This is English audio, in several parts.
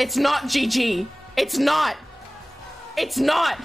It's not GG. It's not. It's not.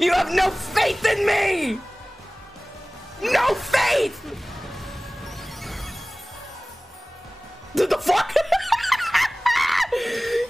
you have no faith in me! No faith! The fuck?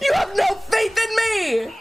you have no faith in me!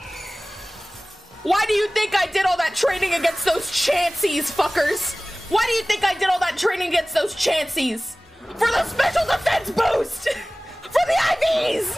Why do you think I did all that training against those Chanseys, fuckers? Why do you think I did all that training against those Chanseys? For the special defense boost! For the IVs!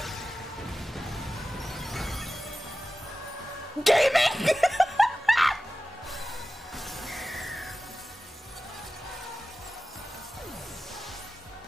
Gaming!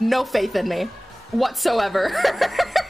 no faith in me whatsoever.